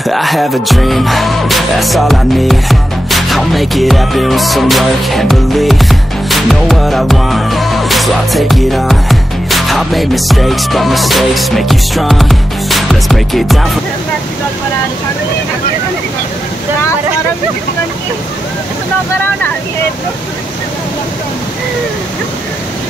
I have a dream, that's all I need I'll make it happen with some work and belief Know what I want, so I'll take it on I've made mistakes, but mistakes make you strong Let's break it down for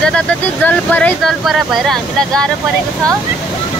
जताततै जलपरै जलपरा भएर हामीलाई गाह्रो परेको छ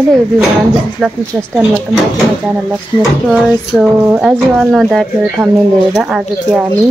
Hello everyone, this is Lakshmi Trust and welcome back to my channel Lakshmi Explore. So as you all know that मेरो thumbnail हेरेर आज चाहिँ हामी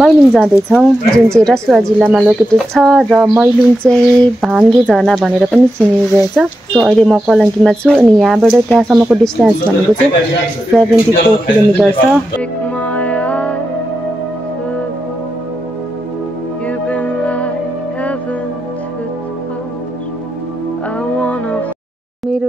मैलुङ जाँदैछौँ जुन चाहिँ रसुवा जिल्लामा लोकेटेड छ र मैलुङ चाहिँ भाङ्गे झरना भनेर पनि चिनिरहेछ सो अहिले म कलङ्कीमा छु अनि यहाँबाट त्यहाँसम्मको डिस्टेन्स भनेको चाहिँ सेभेन्टी फोर किलोमिटर छ।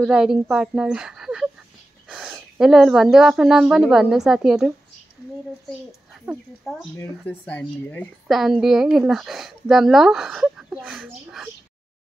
राइडिङ पार्टनर हेलो हेलो भनिदेऊ आफ्नो नाम पनि भनिदेऊ साथीहरू मेरो चाहिँ सान्डी है ल जाऊँ ल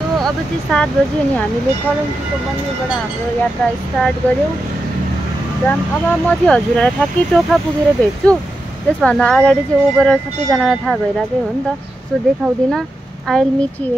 अब चाहिँ सात बजी अनि हामीले कलङ्कीको मन्दिरबाट हाम्रो यात्रा स्टार्ट गऱ्यौँ। जाम अब म चाहिँ हजुरहरूलाई ठ्याक्कै टोखा पुगेर भेट्छु। त्यसभन्दा अगाडि चाहिँ ओभरअल सबैजनालाई थाहा भइरहेकै हो नि त। सो देखाउँदिनँ। I will meet you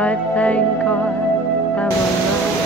I thank God that we're not.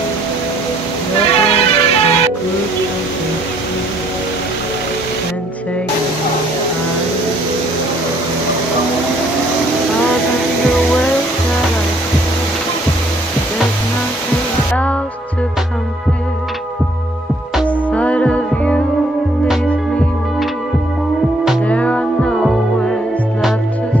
Nothing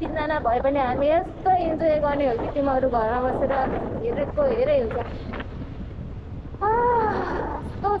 तिनजना भए पनि हामी यस्तो इन्जोय गर्ने हो कि तिमीहरू घरमा बसेर हेरेको हेरै हुन्छ।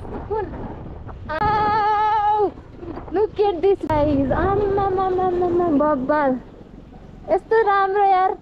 सुकुन लुक एट दिस बब्बाल। यस्तो राम्रो यार।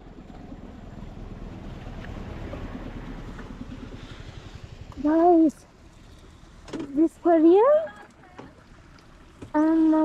रियल आम्मा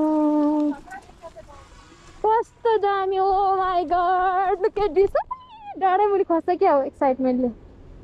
कस्तो दामी ओ my God look at this डाँडै मुनि खस्छ क्या हो एक्साइटमेन्टले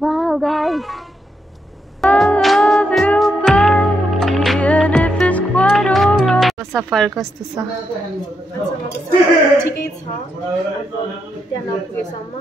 wow guys I love you, baby, and if it's quite alright. सफर कस्तो छ ठिकै छ त्यहाँ नपुगेसम्म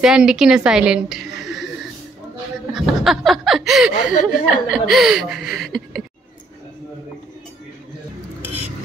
स्यान्डी किन साइलेन्ट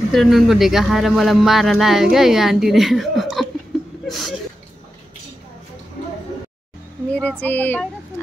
यत्रो नुनको ढेका खाएर मलाई मार लाग्यो क्या यो आन्टीले मेरो चाहिँ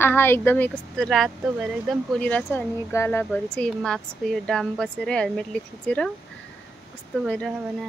आहा एकदमै कस्तो रातो भएर एकदम पोलिरहेछ अनि गालाभरि चाहिँ यो मास्कको यो डाम बसेर हेलमेटले थिचेर कस्तो भइरह्यो भने।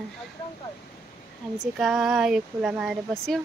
हामी चाहिँ कहाँ यो खोलामा आएर बस्यो।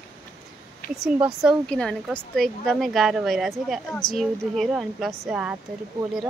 एकछिन बस्छौँ किनभने कस्तो एकदमै गाह्रो भइरहेछ क्या। जिउ दुखेर अनि प्लस हातहरू पोलेर।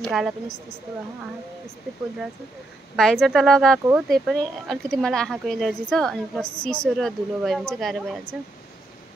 गाला पनि यस्तो यस्तो भयो हात यस्तै पोलिरहेछ भाइजर त लगाएको हो त्यही पनि अलिकति मलाई आँखाको एलर्जी छ अनि प्लस चिसो र धुलो भयो भने चाहिँ गाह्रो भइहाल्छ।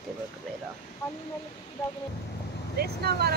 त्यो भएको भएर। नगर रेस्ट नगर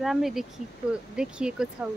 राम्रै देखिएको देखिएको छौ।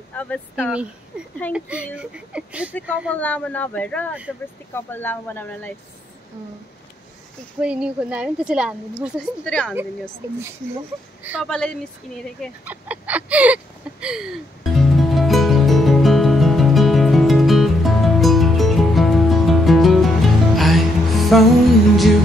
थ्याङ्क यू कपाल लामो नभएर जबरजस्ती कपाल लामो बनाउनलाई। कोही न्यु खोज्नु आयो भने त्यसैले हानिदिनुपर्छ। यस्तरी हालिदिनुहोस् कपालै निस्किने अरे क्या I found you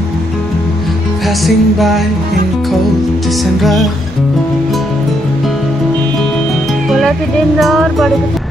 passing by in cold December. खोला चाहिँ डेन्जर बढेको छ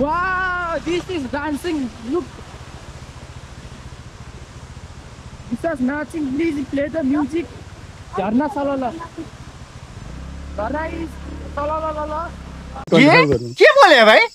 वाह this is dancing. Look. This is dancing. Please play the music. झर्ना सलल झर्ना इज सलल के के बोले भाइ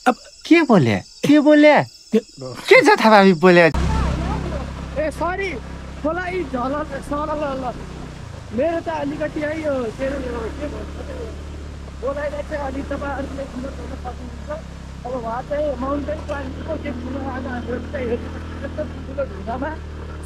के बोले के बोले के जथाभावी बोले ए सरी मलाई झल सलल मेरो त अलिकति है यो के यो भन्छ बोलाइलाई चाहिँ अलिक तपाईँहरूले गर्न सक्नुहुन्छ अब उहाँ चाहिँ माउन्टेन क्लाइम्बिङको के ठुलो आज हाम्रो चाहिँ हेर्नु ठुलो ढुङ्गामा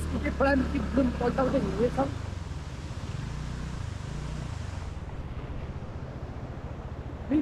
स्कुटी क्लाइम्बिङ जुन पल्टाउँदै हिँडेछौँ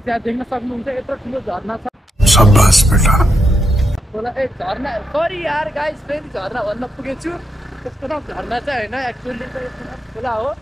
त्यहाँ देख्न सक्नुहुन्छ यत्रो ठुलो झर्ना छ। खोला ए झर्ना सरी यार गाइस फेरि झर्ना भन्न पुगेछु। नाम झर्ना चाहिँ होइन यसको नाम खोला हो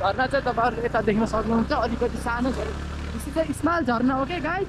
झर्ना चाहिँ तपाईँहरूले यता देख्न सक्नुहुन्छ अलिकति सानो झर्ना बेसी चाहिँ स्मल झर्ना हो क्या गाइस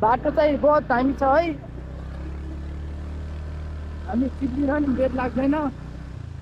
बाटो चाहिँ बहुत दामी छ है हामी सिक्दिन नि बेड लाग्दैन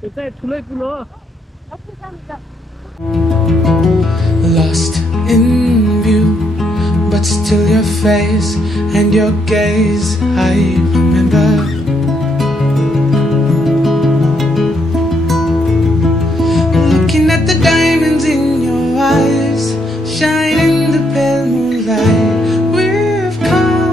त्यो चाहिँ ठुलै पुल हो Lost in view, but still your face and your gaze I remember.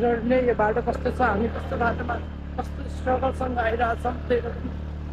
हजुरहरूले यो बाटो कस्तो छ हामी कस्तो बाटोमा कस्तो स्ट्रगलसँग आइरहेछौँ त्यही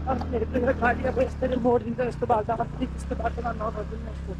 भएर अब यसरी मोडिदिन्छ यस्तो बाटो अस्ति त्यस्तो बाटोमा नभइदिनु यस्तो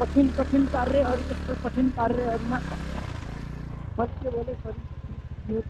कठिन कठिन कार्यहरू यस्तो कठिन कार्यहरूमा के बोले यो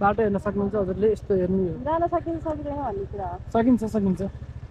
बाटो हेर्न सक्नुहुन्छ हजुरले यस्तो हेर्नु। जान सकिन्छ सक्दैन भन्ने कुरा सकिन्छ सकिन्छ।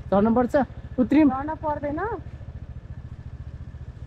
झर्नुपर्छ उत्रिम। झर्न पर्दैन।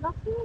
लक्ष्मी।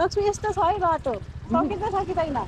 लक्ष्मी यस्तो छ है बाटो। सकिन्छ सकिँदैन।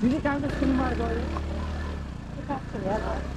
दिदी कहाँको स्कुलमा गयो गणपति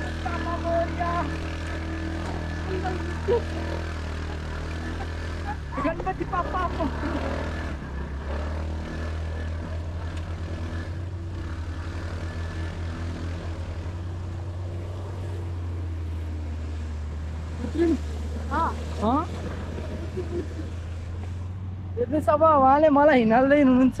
अब उहाँले मलाई हिँडाल्दै हुनुहुन्छ।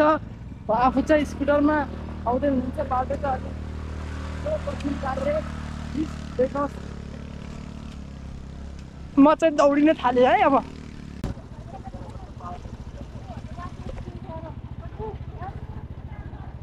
आफू चाहिँ स्कुटरमा आउँदै बाटो त अलिक म चाहिँ दौडिन थालेँ अब।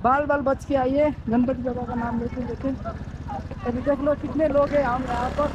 बाल बाल बच के आइए गणपति बाबा का नाम लेते लेते अभी देख लो कितने लोग हैं हम यहाँ पर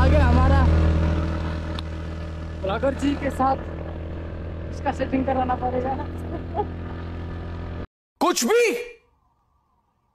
आगे हमारा ब्लॉगर जी के साथ उसका सेटिंग कराना पड़ेगा ना कुछ भी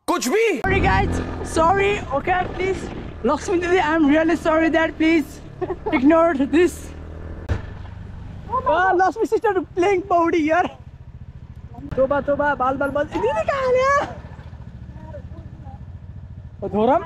कुछ भी sorry guys sorry okay please Lakshmi दीदी I am really sorry that please ignore this Ah, lost my sister playing powder here. तोबा तोबा बाल बाल बाल दीदी कहाँ गया? धोरम?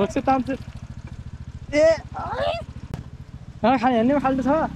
लक्ष्य चाहिँ ए खाना हेर्ने खाल्टो छ.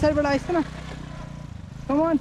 साइडबाट आइस् न कमान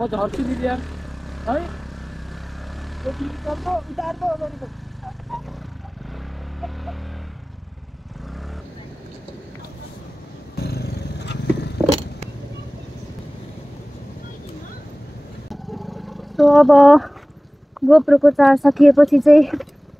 म झर्छु दिदी यार है गर्दो उतार्दो अगाडिको सो अब गोप्रोको चार्ज सकिएपछि चाहिँ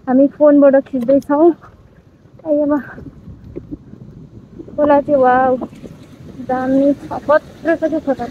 हामी फोनबाट खिच्दैछौँ। अब खोला चाहिँ वा दामी छ कत्रो छ त्यो खोला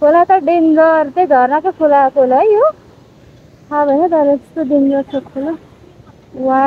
खोला त डेन्जर त्यही झर्नाकै खोला खोला है यो। थाहा भएन तर यस्तो डेन्जर छ खोला। वा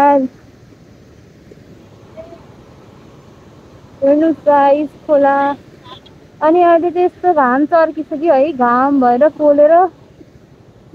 हेर्नुहोस् गाइस खोला। अनि अहिले चाहिँ यस्तो घाम चर्किसक्यो है घाम भएर पोलेर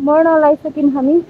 मर्न लगाइसक्यौँ हामी।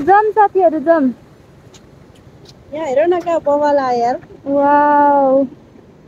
जाम साथीहरू जाम। यहाँ हेर न कहाँ बवाल आयो यार। वाउ।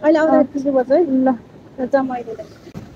अहिले आउँदा ठिकै पर्छ है। ल। ल जाउँ अहिले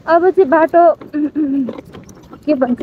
अब चाहिँ बाटो के भन्छ?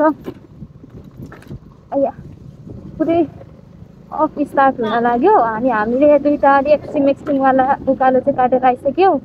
अया पुरै अफ स्टार्ट हुन लाग्यो। अनि हामीले दुइटा एक्सिम एक्सिमवाला उकालो चाहिँ काटेर आइसक्यौँ।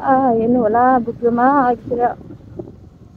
हेर्नु होला बुक्रोमा अघितिर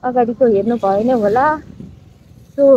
अगाडिको हेर्नु भएन होला सो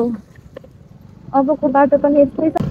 अबको बाटो पनि यस्तै छ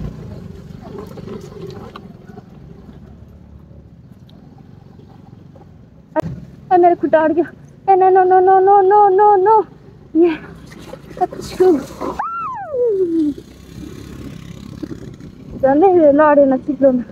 मेरो खुट्टा अड्क्यो ए no no no no no no no no झन्डै लडेन चिप्लोमा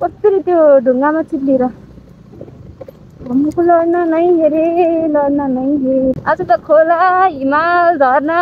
कसरी त्यो ढुङ्गामा चिप्लेर नै हेरे लड्न नै हे आज त खोला हिमाल झरना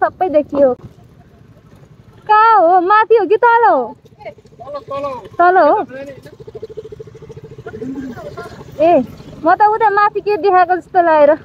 सबै देखियो कहाँ हो माथि हो कि तल हो तल हो ए म त उता माथि के देखाएको जस्तो लागेर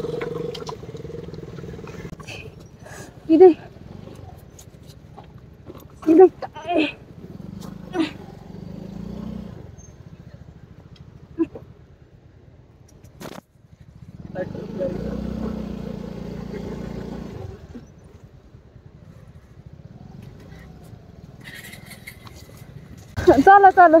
ए, चल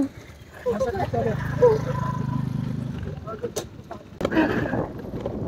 चल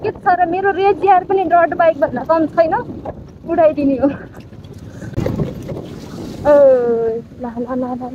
के छ र मेरो रेजियर पनि रोड बाइक भन्दा कम छैन। उडाइदिने हो। ला ला ला ला।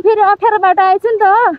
फेरि अप्ठ्यारो बाटो आएछु नि त।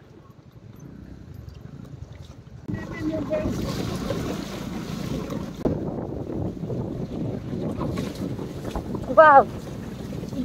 Wow,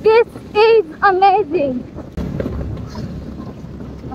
this is amazing.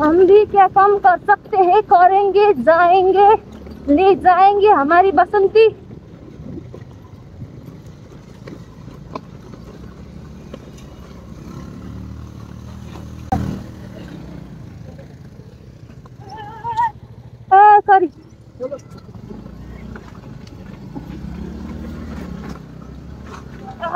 हम भी क्या कम कर सकते हैं? करेंगे जाएँगे ले जाएँगे हमारी बसंती।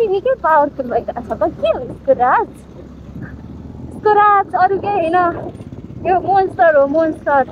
लक्ष्मी निकै पावरफुल भइरहेको छ त के हो यसको राज यसको राज अरू केही होइन यो मोन्स्टर हो मोन्स्टर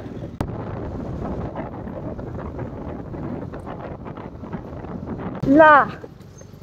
ला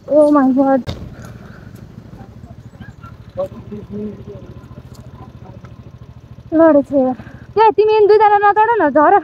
ओ माई गड लडेछ ए तिमी दुईजना नचढ न झर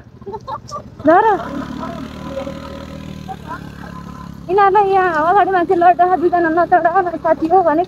झर यिनीहरूलाई यहाँ अगाडि मान्छे लड्दा नचढ साथी हो यहाँ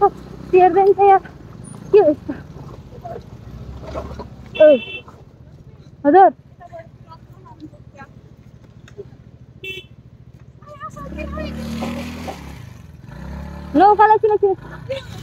के किन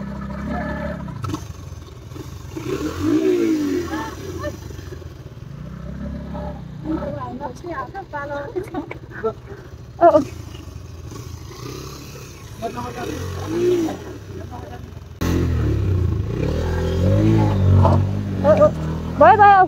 भयो भयो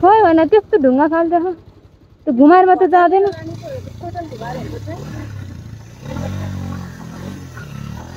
खोइ होइन त्यस्तो ढुङ्गा खाल्छ त्यो घुमाएर मात्रै जाँदैन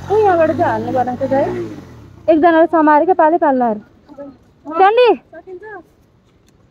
ए यहाँबाट चाहिँ हाल्नु चाहिँ है एकजनाले समाएर क्या पालै पाल्लाहरू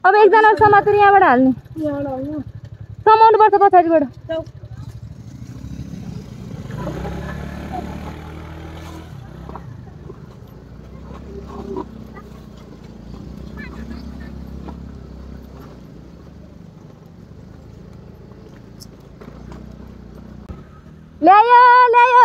अब एकजनाले समातेर यहाँबाट हाल्ने। समाउनु पर्छ पछाडिबाट ल्यायो ल्यायो।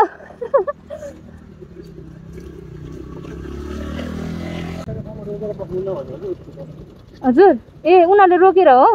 हजुर। ए उनीहरूले रोकेर हो?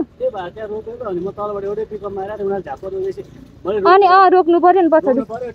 अनि अँ रोक्नु नि पछाडि। पऱ्यो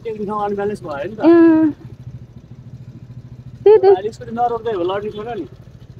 नि अँ, त्यही त।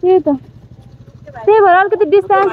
त्यही त। त्यही भएर अलिकति डिस्टेन्स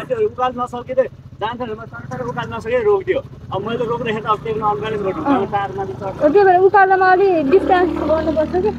त्यही भएर उकालोमा अलि डिस्टेन्स गर्नुपर्छ कि?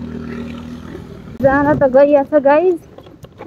जान त गइहाल्छ गाइज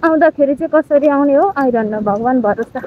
आउँदाखेरि चाहिँ कसरी आउने हो? आइरहन्न भगवान् भरोसा।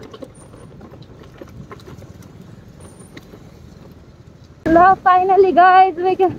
ल finally guys we can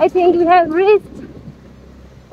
I think we have reach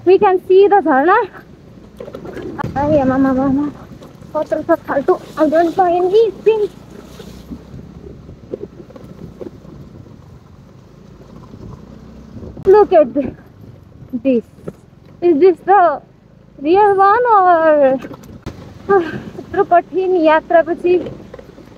we can see the झर्ना आई मामा मामा कत्रो छ फाल्टु I don't find anything Look at thi- this. Is this the one or यत्रो कठिन यात्रापछि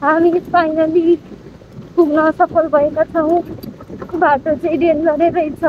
हामी फाइनली पुग्न सफल भएका छौँ बाटो चाहिँ डेन्जरै रहेछ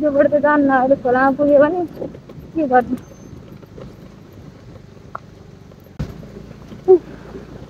जोबाट त जान्न अहिले खोलामा पुग्यो भने के गर्नु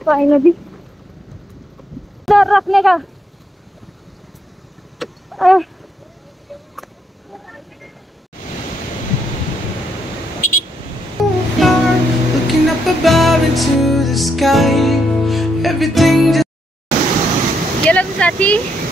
फाइनली डर राख्ने का।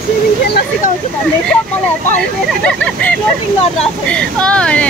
स्विमिङ खेल्न सिकाउँछु भन्दै थियो मलाई पानी गरेर भने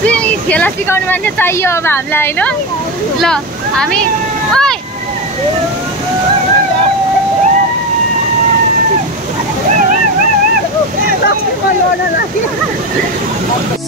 स्विमिङ खेला सिकाउने मान्छे चाहियो अब हामीलाई होइन ल हामी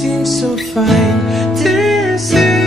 seems so fine. This is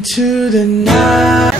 into the night.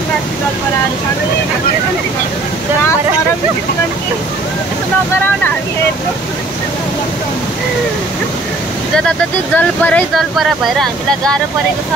जताततै जल परै जल परा भएर हामीलाई गाह्रो परेको छ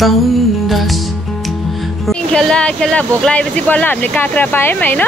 found us. खेल्दा खेल्दा भोक लागेपछि बल्ल हामीले काँक्रा पायौँ होइन?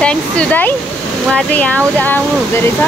थ्याङ्क्स टु दाई उहाँ चाहिँ यहाँ आउँदा आउनु हुँदो रहेछ।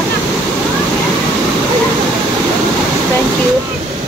Thank you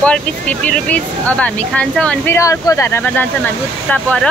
per piece fifty rupees अब हामी खान्छौँ अनि फेरि अर्को झरनामा जान्छौँ हामी उता पर।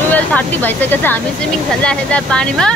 टुवेल्भ थर्टी भइसकेको हामी स्विमिङ खेल्दा खेल्दा पानीमा।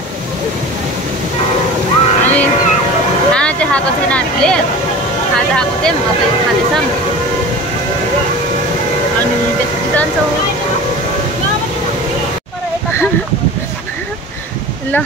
अनि खाना चाहिँ खाएको छैन हामीले। खाजा खाएको थियौँ अब खाँदैछौँ अनि त्यसपछि जान्छौँ ल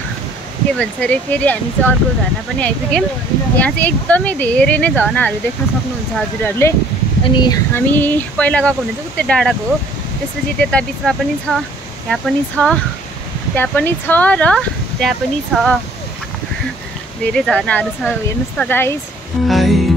के भन्छ अरे फेरि हामी चाहिँ अर्को झरना पनि आइपुग्यौँ यहाँ चाहिँ एकदमै धेरै नै झरनाहरू देख्न सक्नुहुन्छ हजुरहरूले अनि हामी पहिला गएको चाहिँ उतै डाँडाको। हो त्यसपछि त्यता बिचमा पनि छ त्यहाँ पनि छ त्यहाँ पनि छ र त्यहाँ पनि छ। धेरै झरनाहरू छ हेर्नुहोस् त गाइस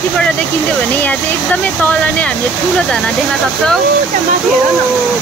माथिबाट देखिन्थ्यो भने यहाँ चाहिँ एकदमै तल नै हामीले ठुलो झरना देख्न सक्छौँ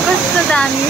कस्तो दामी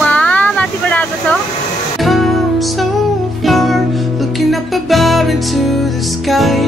वहाँ माथिबाट आएको छ up above into the sky.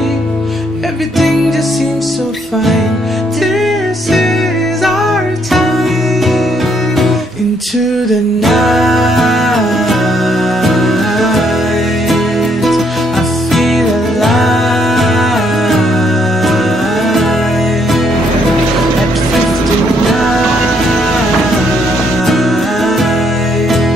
Everything just seems so fine. This is our time into the night.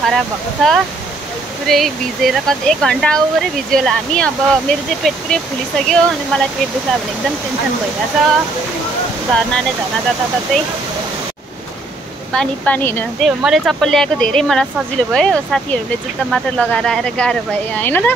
खराब भएको छ। पुरै भिजेर कति एक घन्टा ओभरै भिज्यो होला। हामी अब मेरो चाहिँ पेट पुरै फुलिसक्यो अनि मलाई पेट दुख्यो भने एकदम टेन्सन भइरहेछ। झर्ना नै झर्ना जताततै पानी पानी होइन त्यही भएर मैले चप्पल ल्याएको धेरै मलाई सजिलो भयो। साथीहरूले जुत्ता मात्र लगाएर आएर गाह्रो भयो होइन त?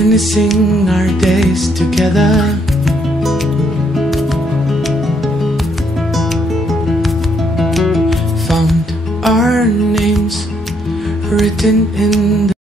reminiscing our days together. Found our names written in the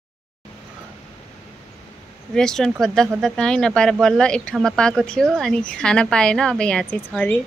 restaurant खोज्दा खोज्दा कहीँ नपाएर बल्ल एक ठाउँमा पाएको थियो अनि खाना पाएन अब यहाँ चाहिँ छ अरे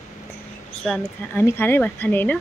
सो हामी खा हामी खाने भए खाने होइन।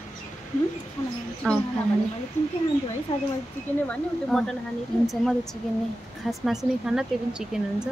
हुन्छ म त चिकन नै खास मासु नै खान त्यो पनि चिकन हुन्छ।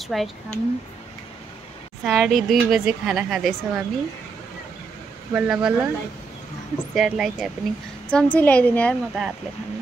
स्प्राइट खाम साढे दुई बजे खाना खाँदैछौँ हामी। बल्ल बल्ल। स्याड लाइफ ह्यापनिङ चम्ची ल्याइदिने यार म त हातले खानु.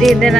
दिँदैन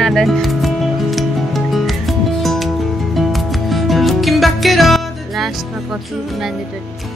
लास्टमा कफी म्यान्डेटरी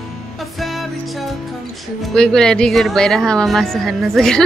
कोही कुरा रिग्रेट भइरहेको आमा मासु खान नसकेर.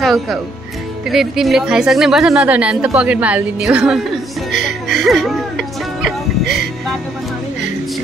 खाऊ खाऊ। त्यसले तिमीले खाइसक्नै पर्छ नत्र भने हामी त पकेटमा हालिदिने हो।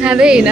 खाँदै होइन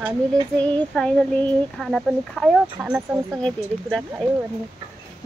हामीले चाहिँ फाइनली खाना पनि खायो खाना सँगसँगै धेरै कुरा खायो अनि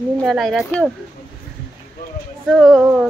निन्द्रा लगाइरहेको थियो। सो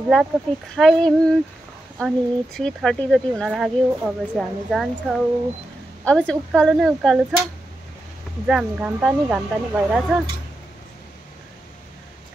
ब्ल्याक कफी खायौँ अनि थ्री थर्टी जति हुन लाग्यो अब चाहिँ हामी जान्छौँ। अब चाहिँ उकालो नै उकालो छ। जाम घाम पानी घाम पानी भइरहेछ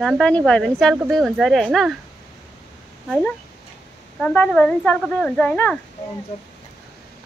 घाम पानी भयो भने सालको बिउ हुन्छ अरे होइन? होइन? घाम पानी भयो भने सालको बिउ हुन्छ होइन?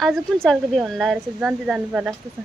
आज कुन सालको बिहे हुनु लागेको छ? जन्ती जानु पर्ला जस्तो छ।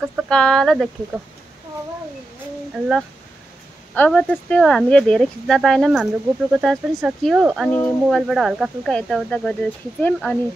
कस्तो कालो देखेको ल। अब त्यस्तै हो हामीले धेरै खिच्न पाएनौँ हाम्रो गोप्रोको चार्ज पनि सकियो अनि मोबाइलबाट हल्का फुल्का यताउता गरेर खिच्यौँ अनि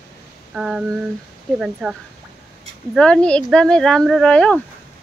के भन्छ जर्नी एकदमै राम्रो रह्यो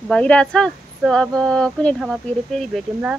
भइरहेछ। सो अब कुनै ठाउँमा पुगेर फेरि भेटौँला।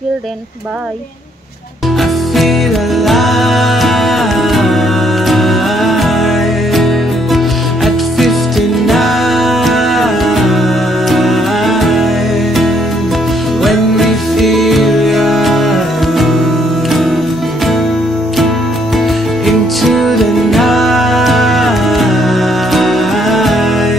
टिल देन बाई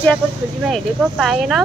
चियाको खोजीमा हिँडेको पाएनौँ।